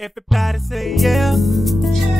Everybody say yeah. Yeah,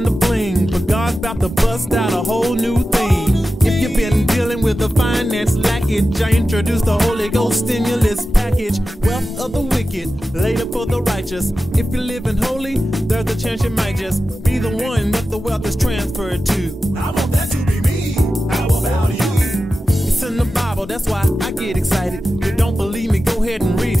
the bling, but God's about to bust out a whole new thing. If you've been dealing with the finance lackage, I introduced the Holy Ghost stimulus package. Wealth of the wicked, later for the righteous. If you're living holy, there's a chance you might just be the one that the wealth is transferred to. I want that to be me. How about you? It's in the Bible, that's why I get excited. You don't believe me, go ahead and read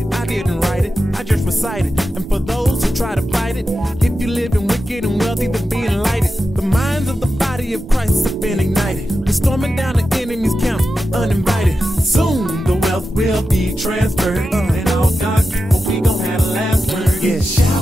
it. I didn't write it, I just recite it. And for storming down the enemy's camp, uninvited. Soon the wealth will be transferred. And all God's people, we gon' have the last word. It shall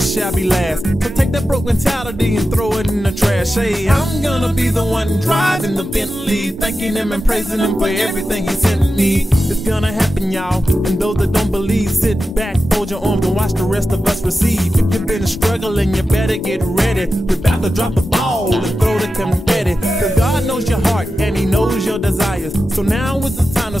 shall be last. So take that broke mentality and throw it in the trash. Hey, I'm gonna be the one driving the Bentley, thanking him and praising him for everything he sent me. It's gonna happen, y'all. And those that don't believe, sit back, fold your arms, and watch the rest of us receive. If you've been struggling, you better get ready. We're about to drop the ball and throw the confetti. Cause God knows your heart and He knows your desires. So now is the time to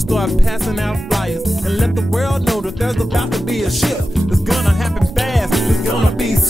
start passing out flyers and let the world know that there's about to be a shift.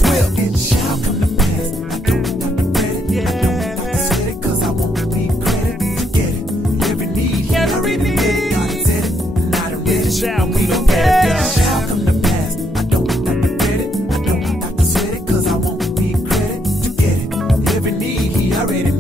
Gonna be swift. It shall come to pass. I don't have to it. I don't have to sweat it, cause I won't need credit to get it. Every need, he Every already met it. God said it, and I done read It it. shall We be gon' the get past, it. shall come to pass. I don't have to it. I don't have to sweat it, cause I won't need credit to get it. Every need, he already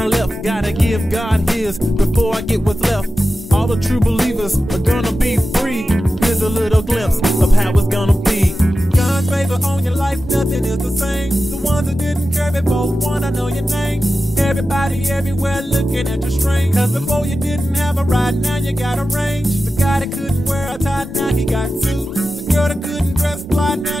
left. Gotta give God His before I get what's left. All the true believers are gonna be free. Here's a little glimpse of how it's gonna be. God's favor on your life, nothing is the same. The ones who didn't care before wanna know your name. Everybody everywhere looking at your string. Cause before you didn't have a ride, now you got a range. The guy that couldn't wear a tie, now he got two. The girl that couldn't dress fly, now